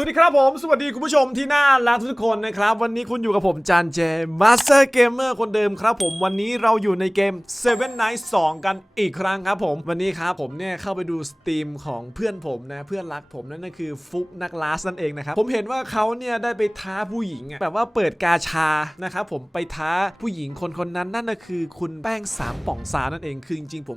สวัสดีครับผม สวัสดีคุณผู้ชมที่น่ารักทุกคนนะครับ วันนี้คุณอยู่กับผมจานเจมาสเตอร์เกมเมอร์คนเดิมครับผมวันนี้เราอยู่ในเกม Seven Night 2 กันอีกครั้งครับผมวันนี้ครับผมเนี่ยเข้าไปดูสตรีมของเพื่อนผมนะเพื่อนรักผมนั่นก็คือฟุกนักลาสนั่นเองนะครับผมเห็นว่าเขาเนี่ยได้ไปท้าผู้หญิงอะแบบว่าเปิดกาชานะครับผมไปท้าผู้หญิงคนคนนั้นนั่นก็คือคุณแป้งสามป่องซานั่นเองคือจริงๆผม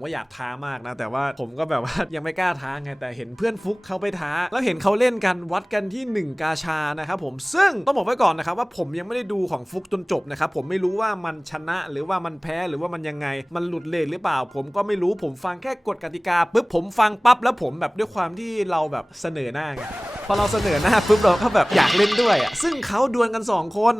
ก็อยากท้ามากนะแต่ว่าผมก็แบบว่ายังไม่กล้าท้าไงแต่เห็นเพื่อนฟุกเขาไปท้า แล้วเห็นเขาเล่นกันวัดกันที่ 1 กาชานะครับผมซึ่งต้องบอกไว้ก่อนนะครับว่าผมยังไม่ได้ดูของฟุกจนจบนะครับผมไม่รู้ว่ามันชนะหรือว่ามันแพ้หรือว่ามันยังไงมันหลุดเลทหรือเปล่า ผมก็ไม่รู้ผมฟังแค่กฎกติกาปุ๊บผมฟังปั๊บแล้วผมแบบด้วยความที่เราแบบเสนอหน้าไงพอเราเสนอหน้าปุ๊บเราก็แบบอยากเล่นด้วยอะซึ่งเขาดวลกัน 2 คน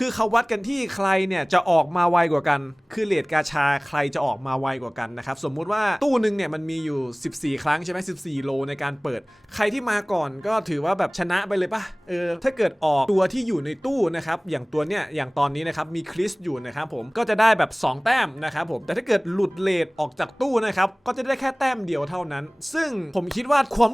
คือเขาวัดกันที่ใครเนี่ยจะออกมาไวกว่ากัน คือเลดกาชาใครจะออกมาไวกว่ากันนะครับสมมุติว่าตู้หนึ่งเนี่ยมันมีอยู่ 14 ครั้งใช่ไหม14 โลในการเปิด ใครที่มาก่อนก็ถือว่าแบบชนะไปเลยปะเออถ้าเกิดออกตัวที่อยู่ในตู้นะครับอย่างตัวเนี้ยอย่างตอนนี้นะครับมีคริสอยู่นะครับผมก็จะได้แบบ 2 แต้มนะครับผมแต่ถ้าเกิดหลุดเลดออกจากตู้นะครับก็จะได้แค่แต้มเดียวเท่านั้น ซึ่งผมคิดว่าความ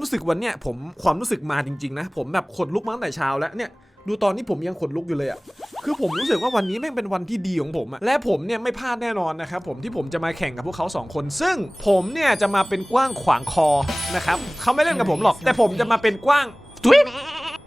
รู้สึกวันเนี้ยผมความรู้สึกมาจริงๆนะผมแบบขนลุกมาตั้งแต่เช้าแล้วเนี่ยดูตอนนี้ผมยังขนลุกอยู่เลยอะคือผมรู้สึกว่าวันนี้แม่งเป็นวันที่ดีของผมอะและผมเนี่ยไม่พลาดแน่นอนนะครับผมที่ผมจะมาแข่งกับพวกเขาสองคน ซึ่งผมเนี่ยจะมาเป็นกว้างขวางคอนะครับเขาไม่เล่นกับผมหรอก แต่ผมจะมาเป็นกว้างทุย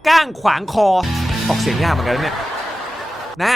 ก้างขวางคอ ออกเสียงยากเหมือนกันนะเนี่ยนะ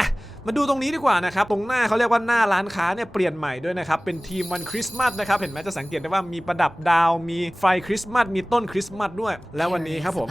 มาดูตรงนี้ดีกว่านะครับ ตรงหน้าเขาเรียกว่าหน้าร้านค้าเนี่ยเปลี่ยนใหม่ด้วยนะครับ เป็นทีมวันคริสต์มาสนะครับ เห็นไหมจะสังเกตได้ว่ามีประดับดาว มีไฟคริสต์มาส มีต้นคริสต์มาสด้วย แล้ววันนี้ครับผม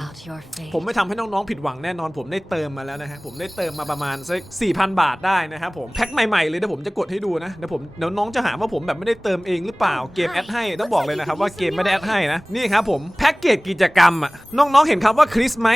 ผมไม่ทำให้น้องๆผิดหวังแน่นอน ผมได้เติมมาแล้วนะฮะ ผมได้เติมมาประมาณสัก4,000บาทได้นะครับผม แพ็คใหม่ๆเลยเดี๋ยวผมจะกดให้ดูนะ เดี๋ยวผมเดี๋ยวน้องจะหาว่าผมแบบไม่ได้เติมเองหรือเปล่า เกมแอดให้ ต้องบอกเลยนะครับว่าเกมไม่ได้แอดให้นะ นี่ครับผม แพ็กเกจกิจกรรมอะ น้องๆ เห็นคำว่าคริสไหม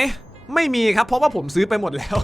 ไม่มีครับเพราะว่าผมซื้อไปหมดแล้ว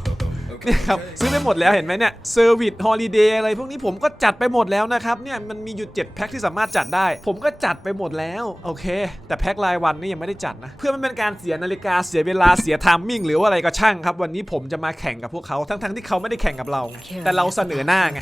เนี่ยครับซื้อไปหมดแล้วเห็นไหมเนี่ยเซอร์วิสฮอลิเดย์อะไรพวกนี้ผมก็จัดไปหมดแล้วนะครับเนี่ยมันมีอยู่7แพ็คที่สามารถจัดได้ ผมก็จัดไปหมดแล้วโอเค แต่แพ็ครายวันนี่ยังไม่ได้จัดนะ เพื่อไม่เป็นการเสียนาฬิกาเสียเวลาเสียไทามมิ่งหรือว่าอะไรก็ช่างครับ วันนี้ผมจะมาแข่งกับพวกเขาทั้งๆที่เขาไม่ได้แข่งกับเราไงแต่เราเสนอหน้าไง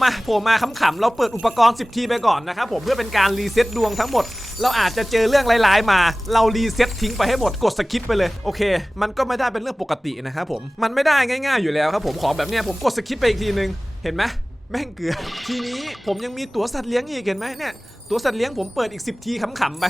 มาโผล่มาขำๆเราเปิดอุปกรณ์ 10 ทีไปก่อนนะครับผมเพื่อเป็นการรีเซ็ตดวงทั้งหมด เราอาจจะเจอเรื่องร้ายๆมา เรารีเซ็ตทิ้งไปให้หมดกดสคิปไปเลยโอเค มันก็ไม่ได้เป็นเรื่องปกตินะครับผมมันไม่ได้ง่ายๆอยู่แล้วครับผมขอแบบเนี้ยผมกดสคิปไปอีกทีนึงเห็นไหมแม่งเกลือ ทีนี้ผมยังมีตั๋วสัตว์เลี้ยงอีกเห็นไหมเนี่ยตั๋วสัตว์เลี้ยงผมเปิดอีก 10 ทีขำๆไป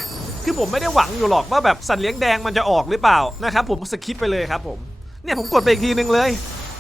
คือผมไม่ได้หวังอยู่หรอกว่าแบบสัตว์เลี้ยงแดงมันจะออกหรือเปล่านะครับผมสคิปไปเลยครับผมเนี่ยผมกดไปอีกทีนึงเลย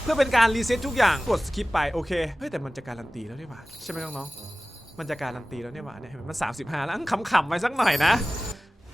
เพื่อเป็นการรีเซ็ตทุกอย่าง กดสคิปไปโอเคเฮ้ยแต่มันจะการันตีแล้วนี่หว่าใช่ไหมน้องๆมันจะการันตีแล้วเนี่ยหว่าเนี่ยเห็นไหมมัน 35 แล้วขำๆไปสักหน่อยนะ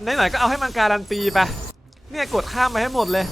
ไหนๆก็เอาให้มันการันตีไปเนี่ยกดข้ามไปให้หมดเลย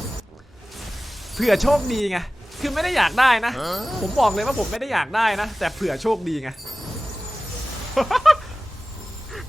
เผื่อโชคดีไงคือไม่ได้อยากได้นะ ผมบอกเลยว่าผมไม่ได้อยากได้นะ แต่เผื่อโชคดีไง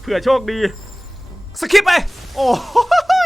เผื่อโชคดีสคิปไป โอ้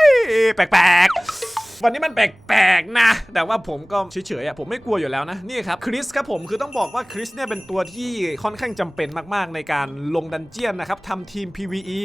ยแปลกๆ วันนี้มันแปลกๆนะ แต่ว่าผมก็เฉยๆอะผมไม่กลัวอยู่แล้วนะนี่ครับคริสครับผมคือต้องบอกว่าคริสเนี่ยเป็นตัวที่ค่อนข้างจำเป็นมากๆ ในการลงดันเจียนนะครับทำทีม PVE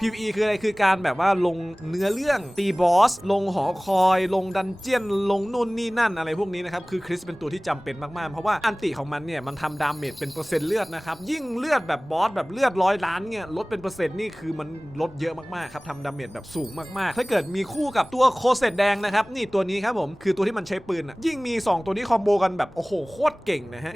PVE คืออะไรคือการแบบว่าลงเนื้อเรื่องตีบอส ลงหอคอย ลงดันเจียน ลงนู่นนี่นั่นอะไรพวกนี้นะครับคือคริสเป็นตัวที่จำเป็นมากๆ เพราะว่าอันติของมันเนี่ยมันทำดาเมจเป็นเปอร์เซ็นต์เลือดนะครับยิ่งเลือดแบบบอสแบบเลือดร้อยล้านเนี่ยลดเป็นเปอร์เซ็นต์นี่คือมันลดเยอะมากๆครับทำดาเมจแบบสูงมากๆ ถ้าเกิดมีคู่กับตัวโคเซตแดงนะครับนี่ตัวนี้ครับผมคือตัวที่มันใช้ปืนอะยิ่งมี 2 ตัวนี้คอมโบกันแบบโอ้โหโคตรเก่งนะฮะ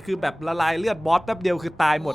คือแบบละลายเลือดบอสแป๊บเดียวคือตายหมด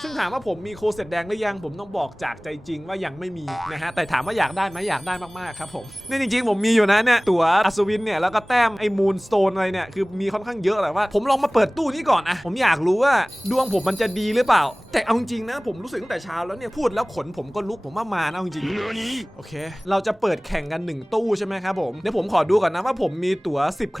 ซึ่งถามว่าผมมีโคเซ็ตแดงหรือยังผมต้องบอกจากใจจริงว่ายังไม่มีนะฮะแต่ถามว่าอยากได้ไหมอยากได้มากๆครับผมนี่จริงๆ ผมมีอยู่นะเนี่ยตั๋วอัศวินเนี่ยแล้วก็แต้มไอ้มูนสโตนอะไรเนี่ยคือมีค่อนข้างเยอะแต่ว่า ผมลองมาเปิดตู้นี้ก่อนนะผมอยากรู้ว่าดวงผมมันจะดีหรือเปล่า แต่เอาจริงๆนะผมรู้สึกตั้งแต่เช้าแล้วเนี่ยพูดแล้วขนผมก็ลุกผมว่ามานะเอาจริงๆโอเค เราจะเปิดแข่งกันหนึ่งตู้ใช่ไหมครับผมเดี๋ยวผมขอดูก่อนนะว่าผมมีตั๋ว 10 ค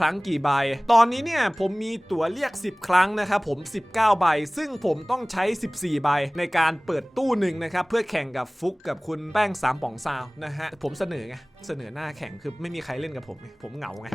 รั้งกี่ใบ ตอนนี้เนี่ยผมมีตั๋วเรียก 10 ครั้งนะครับผม 19 ใบ ซึ่งผมต้องใช้ 14ใบ ในการเปิดตู้หนึ่งนะครับ เพื่อแข่งกับฟุกกับคุณแป้งสามป่องซาวนะฮะ ผมเสนอไง เสนอหน้าแข่งคือไม่มีใครเล่นกับผมไงผมเหงาไง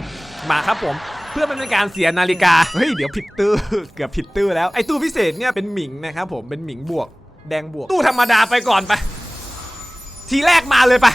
มาครับผม เพื่อเป็นการเสียนาฬิกา เฮ้ย เดี๋ยวผิดตู้เกือบผิดตู้แล้ว ไอ้ตู้พิเศษเนี่ยเป็นหมิงนะครับผม เป็นหมิงบวก แดงบวก ตู้ธรรมดาไปก่อนไป ทีแรกมาเลยไป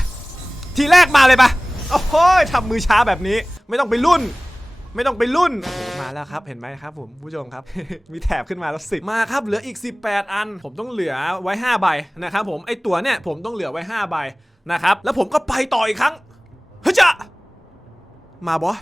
ทีแรกมาเลยปะโอ้โหทำมือช้าแบบนี้ ไม่ต้องไปรุ่น ไม่ต้องไปรุ่นมาแล้วครับ เห็นไหมครับผมผู้ชมครับ มีแถบขึ้นมาแล้วสิมาครับเหลืออีก 18 อัน ผมต้องเหลือไว้ 5 ใบนะครับผมไอตัวเนี่ยผมต้องเหลือไว้ 5 ใบนะครับแล้วผมก็ไปต่ออีกครั้งเฮ้ยจะมาบอ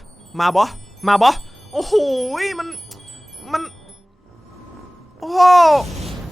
มาบอมาบอโอ้โหมันมันโอ้โห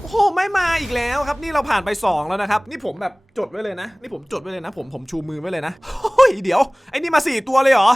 โอ้โหไม่มาอีกแล้วครับ นี่เราผ่านไป 2 แล้วนะครับ นี่ผมแบบจดไว้เลยนะ นี่ผมจดไว้เลยนะ ผมผมชูมือไว้เลยนะเฮ้ยเดี๋ยวไอ้นี่มา 4 ตัวเลยเหรอ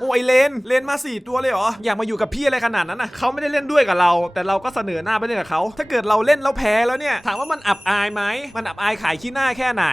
โอ้ไอเลนเลนมา4ตัวเลยเหรออยากมาอยู่กับพี่อะไรขนาดนั้นนะเขาไม่ได้เล่นด้วยกับเรา แต่เราก็เสนอหน้าไปเล่นกับเขาถ้าเกิดเราเล่นแล้วแพ้แล้วเนี่ยถามว่ามันอับอายไหมมันอับอายขายขี้หน้าแค่ไหน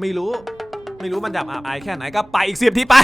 ไม่รู้ ไม่รู้มันดับอับอายแค่ไหนก็ไปอีกสิบทีไป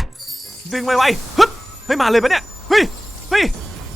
ดึงไวๆฮึบเฮ้ยมาเลยปะเนี่ยเฮ้ยเฮ้ย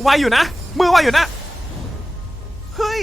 ไวอยู่นะมือไวอยู่นะเฮ้ย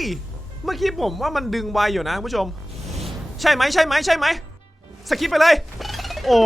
เมื่อกี้ผมว่ามันดึงไวอยู่นะผู้ชม ใช่ไหมใช่ไหมใช่ไหมสกิปไปเลย โอ้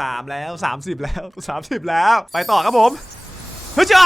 สามแล้วสามสิบแล้วสามสิบแล้ว ไปต่อครับผมเฮ้ยจ้า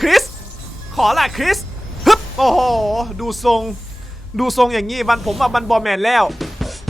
คริส ขอละคริสฮึบโอ้โห ดูทรง ดูทรงอย่างงี้มันผมว่ามันบอแมนแล้ว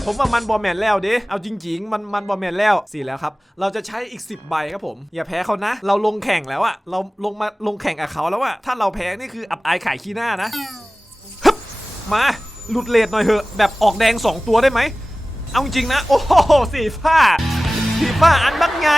ผมว่ามันบอแมนแล้วเดิเอาจริงๆ มันมันบอแมนแล้วสี่แล้วครับ เราจะใช้อีก 10 ใบครับผม อย่าแพ้เขานะ เราลงแข่งแล้วอะเราลงมาลงแข่งกับเขาแล้วอะถ้าเราแพ้นี่คืออับอายขายขี้หน้านะฮึบมาหลุดเลดหน่อยเถอะแบบออกแดง 2 ตัวได้ไหม เอาจริงนะ โอ้โหสีฟ้า สีฟ้าอันบักไง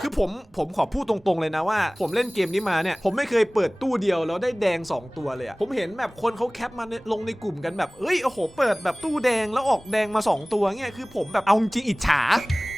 คือผมผมขอพูดตรงๆเลยนะว่า ผมเล่นเกมนี้มาเนี่ย ผมไม่เคยเปิดตู้เดียวแล้วได้แดง 2 ตัวเลยอะผมเห็นแบบคนเขาแคปมาในลงในกลุ่มกันแบบเอ้ยโอ้โหเปิดแบบตู้แดงแล้วออกแดงมา 2 ตัวเงี้ยคือผมแบบเอาจริงอิจฉา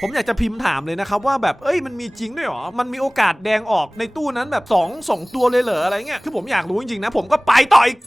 ผมอยากจะพิมพ์ถามเลยนะครับว่าแบบเอ้ยมันมีจริงด้วยหรอมันมีโอกาสแดงออกในตู้นั้นแบบ2 2ตัวเลยเหรออะไรเงี้ยคือผมอยากรู้จริงๆนะ ผมก็ไปต่ออีก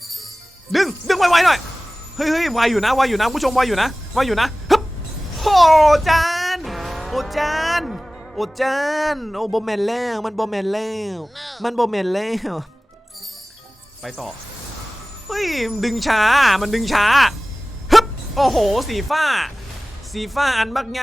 ดึงดึงไวๆหน่อย เฮ้ยเฮ้ยไวอยู่นะไวอยู่นะผู้ชมไวอยู่นะไวอยู่นะฮึบโอ้จานโอ้จานโอ้จานโอ้บอมแมนแล้วมันบอมแมนแล้วมันบอมแมนแล้วไปต่อเฮ้ยดึงช้ามันดึงช้าฮึบโอ้โหสีฟ้า สีฟ้าอันบักไง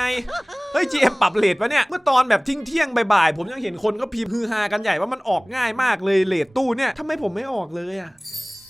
เฮ้ย GM ปรับเลทปะเนี่ย เมื่อตอนแบบทิ้งเที่ยงบ่ายๆผมยังเห็นคนก็พิมพ์ฮือฮากันใหญ่ว่ามันออกง่ายมากเลยเลทตู้เนี่ยทำไมผมไม่ออกเลยอะ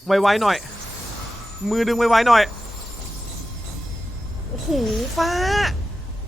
ไวๆหน่อย มือดึงไวๆหน่อย โอ้โหฟ้า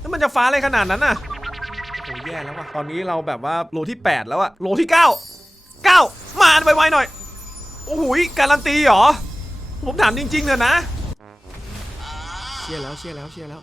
แล้วมันจะฟ้าอะไรขนาดนั้นน่ะ โอ้ยแย่แล้วว่ะ ตอนนี้เราแบบว่าโลที่ 8 แล้วอะโลที่ 9 9 มาไวๆหน่อย โอ้โหการันตีเหรอ ผมถามจริงๆเถอะนะ เชียร์แล้วเชียร์แล้วเชียร์แล้ว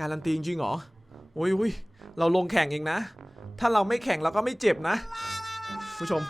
การันตีจริงๆเหรอโอ้ยอุ้ยเราลงแข่งเองนะ ถ้าเราไม่แข่งเราก็ไม่เจ็บนะ ผู้ชม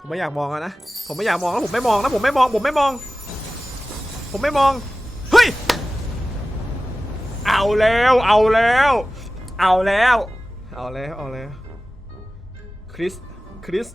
ผมไม่อยากมองนะ ผมไม่อยากมองแล้วผมไม่มองนะผมไม่มอง ผมไม่มอง ผมไม่มอง เฮ้ย เอาแล้ว เอาแล้ว เอาแล้ว เอาแล้ว เอาแล้ว คริส คริส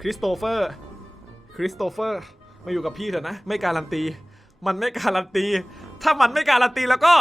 คริสโตเฟอร์ คริสโตเฟอร์ มาอยู่กับพี่เถอะนะ ไม่การันตี มันไม่การันตี ถ้ามันไม่การันตีแล้วก็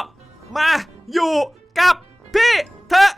มาอยู่กับพี่เถอะ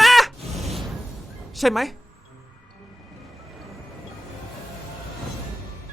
นะ ใช่ไหม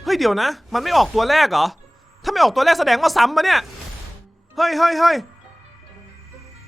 เฮ้ยเดี๋ยวนะ มันไม่ออกตัวแรกเหรอ ถ้าไม่ออกตัวแรกแสดงว่าซ้ำปะเนี่ย เฮ้ยเฮ้ยเฮ้ย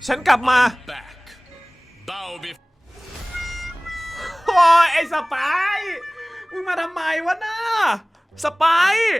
ฉันกลับมา back. Bow before โอ้ยไอ้สไปร์มึงมาทำไมวะน่าสไปร์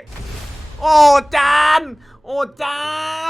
โอ้จาน โอ้จา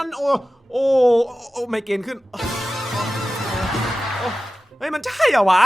นโอ้โอ้โอ้ไม่เกณฑ์ขึ้นโอ้เฮ้ยมันใช่เหรอวะ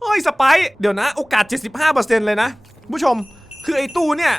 เฮ้ยสไปร์เดี๋ยวนะ โอกาส 75%เลยนะผู้ชม คือไอ้ตู้เนี่ย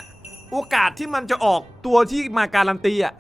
โอกาสที่มันจะออกตัวที่มาการันตีอะ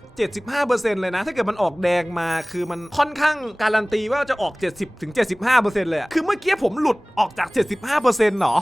75%เลยนะ ถ้าเกิดมันออกแดงมาคือมันค่อนข้างการันตีว่าจะออก 70ถึง75%เลยอะคือเมื่อกี้ผมหลุดออกจาก 75%เหรอ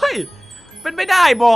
เฮ้ย เป็นไม่ได้บอ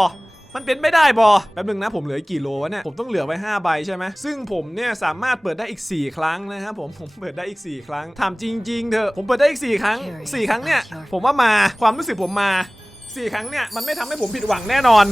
มันเป็นไม่ได้บอแป๊บนึงนะผมเหลืออีกกี่โลวะเนี่ย ผมต้องเหลือไว้ 5 ใบใช่ไหม ซึ่งผมเนี่ยสามารถเปิดได้อีก 4 ครั้งนะครับผม ผมเปิดได้อีก 4 ครั้ง ถามจริงๆเถอะ ผมเปิดได้อีก 4 ครั้ง 4 ครั้งเนี่ย ผมว่ามา ความรู้สึกผมมา 4 ครั้งเนี่ย มันไม่ทำให้ผมผิดหวังแน่นอน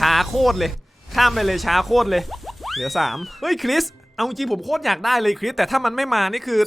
ช้าโคตรเลย ข้ามไปเลยช้าโคตรเลย เหลือ 3 เฮ้ยคริส เอาจริงผมโคตรอยากได้เลยคริส แต่ถ้ามันไม่มานี่คือ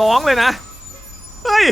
ร้องเลยนะ เฮ้ย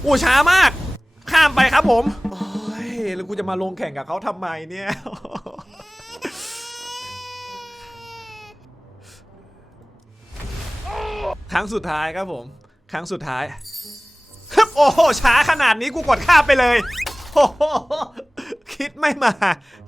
โอ้ช้ามาก ข้ามไปครับผม โอ้ยแล้วกูจะมาลงแข่งกับเขาทำไมเนี่ยครั้งสุดท้ายครับผม ครั้งสุดท้าย โอ้โหช้าขนาดนี้กูกดข้ามไปเลยโอ้โห คิดไม่มา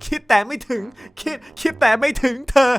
คิดแต่ไม่ถึง คิดคิดแต่ไม่ถึงเธอ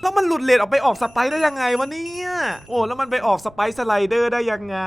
แล้วมันหลุดเลนออกไปออกสไปร์ได้ยังไงวะเนี่ยโอ้แล้วมันไปออกสไปสไลเดอร์ได้ยังไง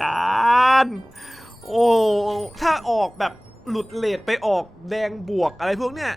จานโอ้ถ้าออกแบบหลุดเลดไปออกแดงบวกอะไรพวกเนี้ย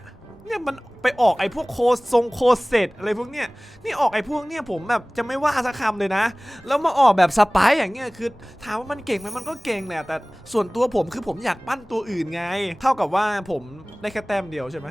เนี่ยมันไปออกไอ้พวกโคทรงโคเซตอะไรพวกเนี้ยนี่ออกไอ้พวกเนี้ยผมแบบจะไม่ว่าสักคำเลยนะ แล้วมาออกแบบสไปร์อย่างเงี้ยคือถามว่ามันเก่งไหมมันก็เก่งแหละแต่ส่วนตัวผมคือผมอยากปั้นตัวอื่นไง เท่ากับว่าผมได้แค่แต้มเดียวใช่ไหม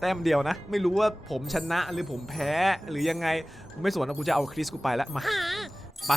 แต้มเดียวนะ ไม่รู้ว่าผมชนะหรือผมแพ้หรือยังไงไม่สนนะกูจะเอาคริสกูไปแล้วมาไป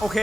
โอเค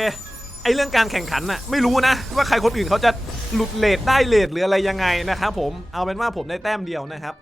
ไอเรื่องการแข่งขันน่ะไม่รู้นะว่าใครคนอื่นเขาจะหลุดเลทได้เลทหรืออะไรยังไงนะครับผมเอาเป็นว่าผมได้แต้มเดียวนะครับ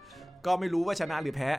ก็ไม่รู้ว่าชนะหรือแพ้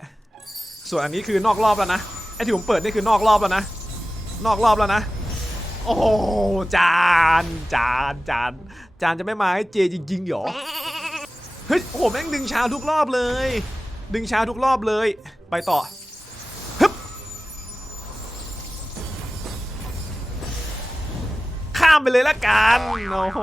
ส่วนอันนี้คือนอกรอบแล้วนะไอที่ผมเปิดนี่คือนอกรอบแล้วนะ นอกรอบแล้วนะ โอ้จานจานจานจานจะไม่มาให้เจจริงๆหรอเฮ้ยโอ้แม่งดึงชาทุกรอบเลย ดึงชาทุกรอบเลย ไปต่อามไปเลยละกันโอ้โห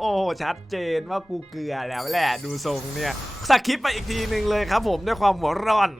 โอ้โหชัดเจนว่ากูเกลือแล้วแหละดูทรงเนี่ยสกิปไปอีกทีหนึ่งเลยครับผมด้วยความหัวร้อน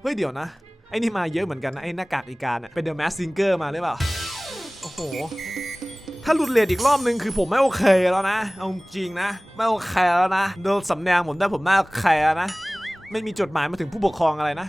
เฮ้ยเดี๋ยวนะไอ้นี่มาเยอะเหมือนกันนะไอ้หน้ากากอีกาน่ะเป็นเดอะแมสซิงเกอร์มาหรือเปล่าโอ้โหถ้าหลุดเลทอีกรอบนึงคือผมไม่โอเคแล้วนะเอาจริงนะไม่โอเคแล้วนะโดนสำแนงผมได้ผมไม่โอเคแล้วนะไม่มีจดหมายมาถึงผู้ปกครองอะไรนะ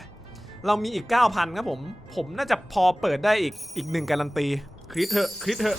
เรามีอีก 9,000 ครับผม ผมน่าจะพอเปิดได้อีกอีกหนึ่งการันตี คริสเถอะ คริสเถอะ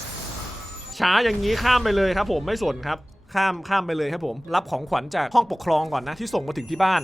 ช้าอย่างนี้ข้ามไปเลยครับผมไม่สนครับ ข้ามข้ามไปเลยครับผม รับของขวัญจากห้องปกครองก่อนนะที่ส่งมาถึงที่บ้าน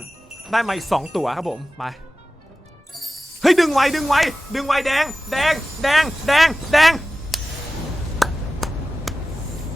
ได้มาอีก2ตั๋วครับผมไปเฮ้ยดึงไว้ดึงไว้ดึงไว้แดง แดง แดง แดง แดง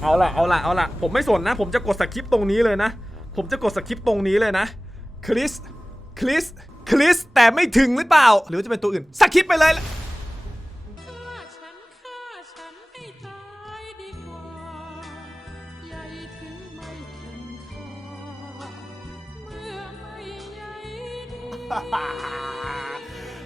เอาละเอาละเอาละผมไม่สนนะ ผมจะกดสคริปต์ตรงนี้เลยนะ ผมจะกดสคริปต์ตรงนี้เลยนะคริสคริสคริสแต่ไม่ถึงหรือเปล่า หรือจะเป็นตัวอื่นสคริปต์ไปเลย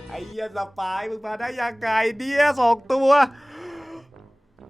ไอ้เหี้ยสปายมึงมาได้ยังไงเดียสองตัว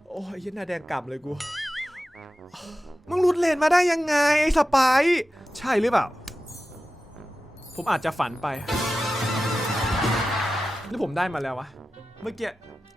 โอ้ยเหี้ยหน้าแดงกล่ำเลยกู มึงหลุดเลนมาได้ยังไงไอ้สปายใช่หรือเปล่า ผมอาจจะฝันไปนี่ผมได้มาแล้ววะ เมื่อกี้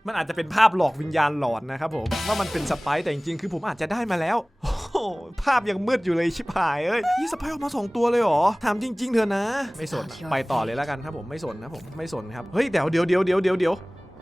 มันอาจจะเป็นภาพหลอกวิญญาณหลอนนะครับผมว่ามันเป็นสไปร์แต่จริงๆ คือผมอาจจะได้มาแล้วโอ้โหภาพยังมืดอยู่เลยชิบหายเอ้ยนี่สไปร์ออกมาสองตัวเลยเหรอถามจริง ๆเถอะนะ ไม่สนอะไปต่อเลยแล้วกันครับผมไม่สนนะผมไม่สนครับเฮ้ยเดี๋ยวเดี๋ยวเดี๋ยวเดี๋ยวเดี๋ยวเดี๋ยว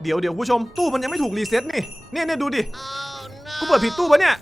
เดี๋ยวเดี๋ยวผู้ชมตู้มันยังไม่ถูกรีเซ็ตนี่เนี่ยเนี่ยดูดิกูเปิดผิดตู้ปะเนี่ย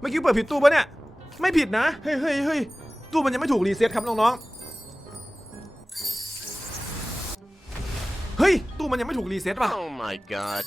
เมื่อกี้เปิดผิดตู้ปะเนี่ยไม่ผิดนะเฮ้ยเฮ้ยเฮ้ยตู้มันยังไม่ถูกรีเซ็ตครับน้องๆ เฮ้ย ตู้มันยังไม่ถูกรีเซ็ตป่ะ Oh my god.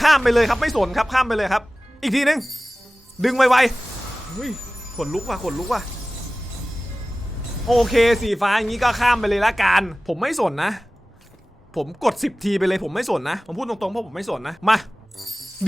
ข้ามไปเลยครับไม่สนครับข้ามไปเลยครับ อีกทีนึง ดึงไวๆเฮ้ยขนลุกว่ะขนลุกว่ะโอเคสีฟ้าอย่างนี้ก็ข้ามไปเลยละกันผมไม่สนนะ ผมกด 10 ทีไปเลยผมไม่สนนะ ผมพูดตรงๆเพราะผมไม่สนนะมา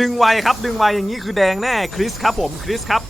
ดึงไวครับ ดึงไวอย่างนี้คือแดงแน่คริสครับผมคริสครับ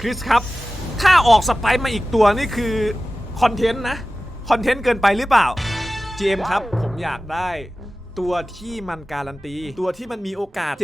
คริสครับ ถ้าออกสไปร์มาอีกตัวนี่คือคอนเทนต์นะคอนเทนต์เกินไปหรือเปล่า GM ครับ ผมอยากได้ตัวที่มันการันตี ตัวที่มันมีโอกาส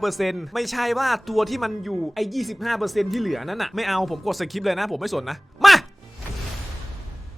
75%ไม่ใช่ว่าตัวที่มันอยู่ไอ้25%ที่เหลือนั่นน่ะไม่เอาผมกดสคริปต์เลยนะ ผมไม่สนนะ มา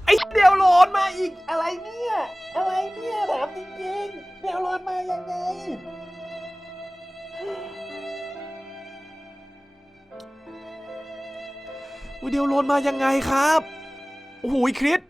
ไอ้เดียวโหลนมาอีกอะไรเนี่ยอะไรเนี่ยถามจริงๆเดียวโหลนมายังไงวิดีโอโหลนมายังไงครับโอ้โหคริส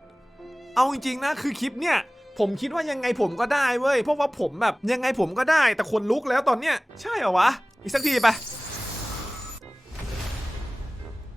เอาจริงๆนะคือคลิปเนี่ย ผมคิดว่ายังไงผมก็ได้เว้ยเพราะว่าผมแบบยังไงผมก็ได้ แต่คนลุกแล้วตอนเนี้ยใช่เหรอวะอีกสักทีไป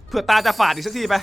เผื่อตาจะฝาดอีกสักทีไป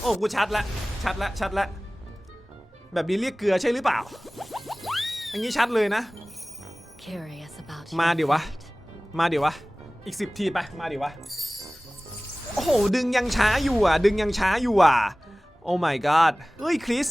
โอ้กูชัดละชัดละชัดละแบบนี้เรียกเกลือใช่หรือเปล่า อันนี้ชัดเลยนะ Curious about มาดิ your วะ fate. มาเดี๋ยววะ อีกสิบทีไป มาเดี๋ยววะ โอ้โห ดึงยังช้าอยู่อะ ดึงยังช้าอยู่อะ โอ้ my god เฮ้ยคริส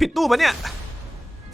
ผิดตู้ปะเนี่ย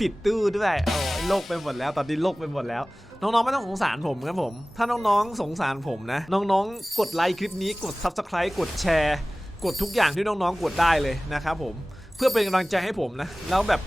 ผิดตู้ด้วยโอ้ยโลกไปหมดแล้วตอนนี้โลกไปหมดแล้ว น้องๆไม่ต้องสงสารผมครับผม ถ้าน้องๆสงสารผมนะ น้องๆ กดไลค์คลิปนี้กด subscribe กดแชร์ กดทุกอย่างที่น้องๆ กดได้เลยนะครับผมเพื่อเป็นกำลังใจให้ผมนะ แล้วแบบ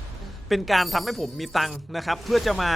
เป็นการทำให้ผมมีตังค์นะครับ เพื่อจะมา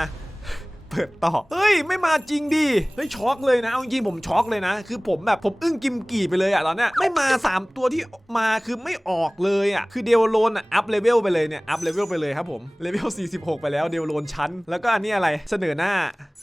เปิดต่อ เฮ้ย ไม่มาจริงดิเฮ้ยช็อกเลยนะเอาจริงผมช็อกเลยนะ คือผมแบบผมอึ้งกิมกี่ไปเลยอะตอนเนี้ยไม่มา 3 ตัวที่มาคือไม่ออกเลยอะคือเดวโลนอะอัพเลเวลไปเลยเนี่ยอัพเลเวลไปเลยครับผมเลเวล46 ไปแล้วเดวโลนชั้น แล้วก็อันนี้อะไรเสนอหน้า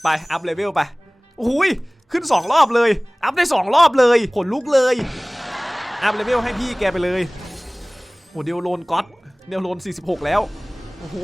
ไปอัพเลเวลไปโอ้โหยขึ้น 2 รอบเลย อัพได้ 2 รอบเลยขนลุกเลยอัพเลเวลให้พี่แกไปเลยโอ้เดวโลนก๊อตเดวโลน46 แล้วโอ้โห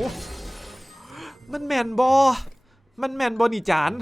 มันแมนบอ มันแมนบอนี่จาน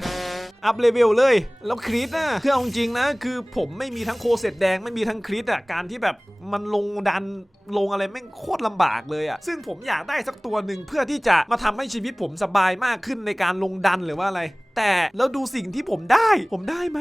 อัพเลเวลเลย แล้วคริสนะคือเอาจริงนะ คือผมไม่มีทั้งโคเซตแดงไม่มีทั้งคริสอะการที่แบบมันลงดันลงอะไรแม่งโคตรลำบากเลยอะซึ่งผมอยากได้สักตัวหนึ่งเพื่อที่จะมาทำให้ชีวิตผมสบายมากขึ้นในการลงดันหรือว่าอะไร แต่แล้วดูสิ่งที่ผมได้ ผมได้ไหม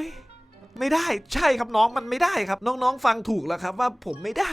ไม่ได้ใช่ครับน้องมันไม่ได้ครับ น้องๆ ฟังถูกแล้วครับว่าผมไม่ได้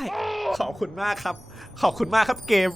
ขอบคุณมากครับ ขอบคุณมากครับเกม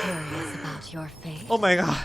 Curious about your fate. โอ้ my god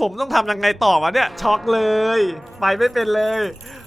ผมต้องทำยังไงต่อวะเนี่ยช็อกเลย ไปไม่เป็นเลย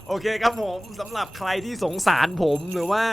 โอเคครับผมสำหรับใครที่สงสารผมหรือว่า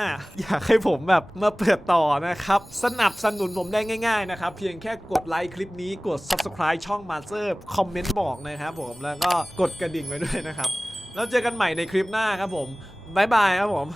อยากให้ผมแบบมาเปิดต่อนะครับ สนับสนุนผมได้ง่ายๆนะครับ เพียงแค่กดไลค์คลิปนี้กด subscribe ช่องมาเซอร์คอมเมนต์บอกนะครับผมแล้วก็กดกระดิ่งไว้ด้วยนะครับ แล้วเจอกันใหม่ในคลิปหน้าครับผมบ๊ายบายครับผม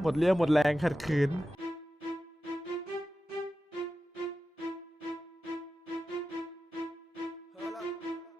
หมดเรี่ยวหมดแรงขัดขืน